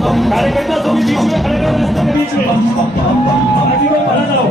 कार्यकर्ता सभी बीच में खड़े रहे रास्ते के बीच में बाकी लोग खड़ा ना हो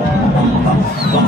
तो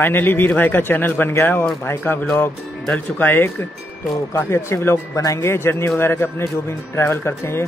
फाइनली वीर भाई का चैनल बन गया और भाई का ब्लॉग डल चुका है एक। तो काफ़ी अच्छे ब्लॉग बनाएँगे। जर्नी वगैरह के अपने जो भी ट्रैवल करते हैं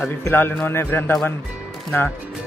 अभी फ़िलहाल इन्होंने वृंदावन अपना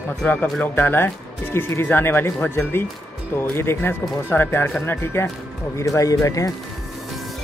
मथुरा का ब्लॉग डाला है। इसकी सीरीज़ आने वाली बहुत जल्दी। तो ये देखना है, इसको बहुत सारा प्यार करना, ठीक है? और वीर भाई ये बैठे हैं।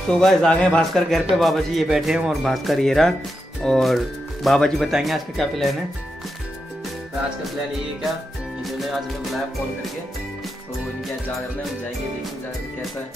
तो गाइस गए भास्कर घर पे। बाबा जी ये बैठे हैं और भास्कर ये रहा। और बाबा जी बताएँगे आज का क्या प्लान है। आज का प्लान ये क्या? इन्होंने आज बुलाया फ़ोन करके। तो इनके यहाँ जागरण है हम जाएँगे देखेंगे जागरण कैसा है।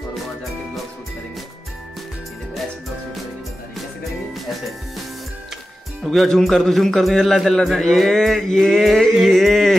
और वहाँ जाके ब्लॉग शूट करेंगे। ऐसे ब्लॉग शूट करेंगे, बता रही कैसे करेंगे? ऐसे। रुक जाओ जूम कर दूँ जूम कर दूँ जल्ला जल्ला। ये ये ये।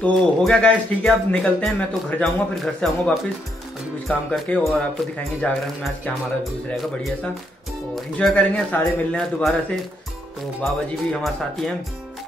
तो हो गया गाइस ठीक है, अब निकलते हैं। मैं तो घर जाऊँगा, फिर घर से आऊँगा वापस। अभी कुछ काम करके और आपको दिखाएँगे जागरण में आज क्या हमारा व्यूज़ रहेगा, बढ़िया सा। और एंजॉय करेंगे, सारे मिलने हैं दोबारा से। तो बाबा जी भी हमारे साथी हैं।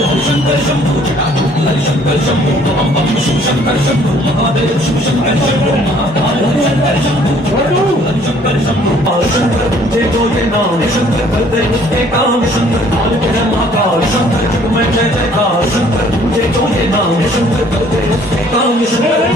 शंकर शंभु जटाजूट हरि शंकर शंभु हम शिव शंकर शंभु महादेव शिव शंकर शंभु महाकाल हरि शंकर शंभु छोड़ो हरि शंकर शंभु पाल शंकर पूजे तो ये नाम शंकर करते उसके काम शंकर काल ग्रह महाकाल शंकर जग में जय जयकार शंकर पूजे तो ये नाम शंकर करते उसके काम शंकर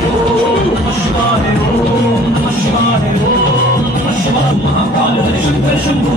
नमः शिवाय नमः शिवाय नमः शिवाय महाकाल हरि शंकर शंभु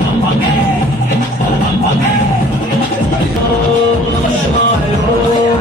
那么神马哎呦，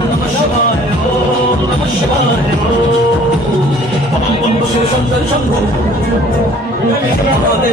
那，出雪，雷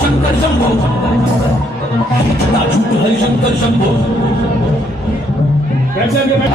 峰山山坡，大江的山坡，生的。बैठ जाइए बैठ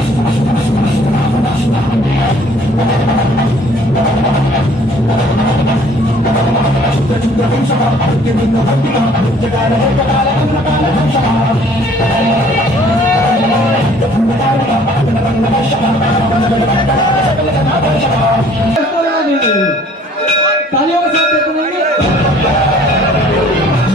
तालियों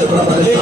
पार्टी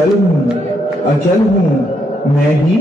चल हूँ अचल हूँ मैं ही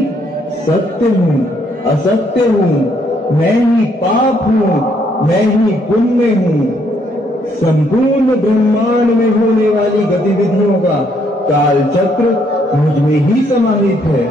सत्य हूँ, असत्य हूँ, मैं ही पाप हूँ, मैं ही पुण्य हूँ। संपूर्ण ब्रह्मांड में होने वाली गतिविधियों का काल चक्र मुझमें ही समाहित है।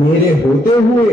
मेरे होते हुए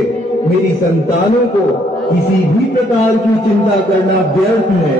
मेरी संतानों को किसी भी प्रकार की चिंता करना व्यर्थ है।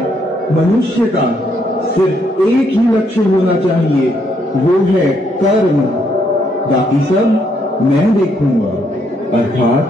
मनुष्य का सिर्फ़ एक ही लक्ष्य होना चाहिए वो है कर्म बाकी सब मैं देखूँगा। अर्थात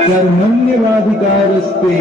कर्मण्यवाधिकारस्ते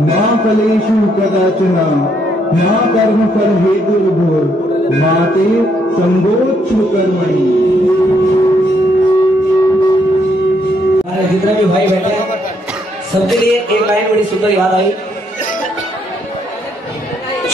न फलेषु कदाचन, न कर्म फल हेतुर्भुर माते संगोच्छ कर्मणि। जितने भी भाई बैठे हैं, सबके लिए एक लाइन बड़ी सुंदर याद आई।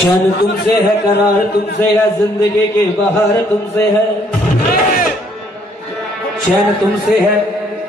क्षण तुमसे है करार, तुमसे है ज़िंदगी के बाहर, तुमसे है। क्षण तुमसे है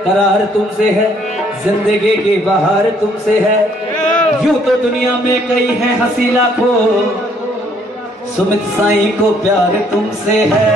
करार, तुमसे है ज़िंदगी की बाहर, तुमसे है। यूँ तो दुनिया में कई है हँसी लाखों, सुमित साई को प्यार तुमसे है।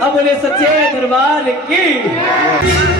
अब बोले सच्चे दरबार की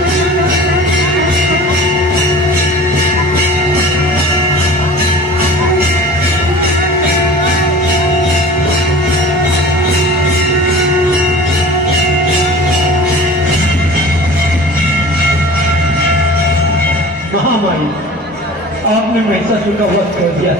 महामारी का वध कर दिया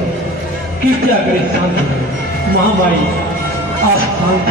कि क्या करें शांत महामारी आप शांत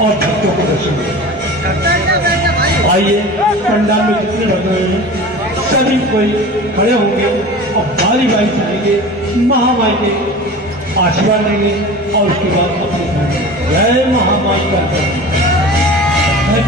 और भक्तों को दर्शन आइए, पंडाल में जितने रहे हैं, सभी कोई खड़े होंगे और भारी बारी चलेंगे महामाई के आशीर्वाद लेंगे और उसके बाद अपने जय महामाई का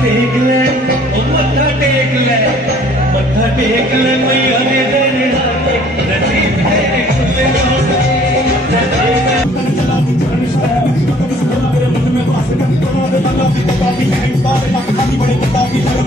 टेक ले, मत्था टेक ले, मत्था टेक ले मैया ने तेरे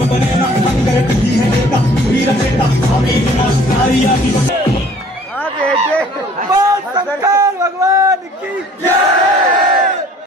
बने ना। अंदर ही है नेता वीर रचेता हमें नाश नारिया की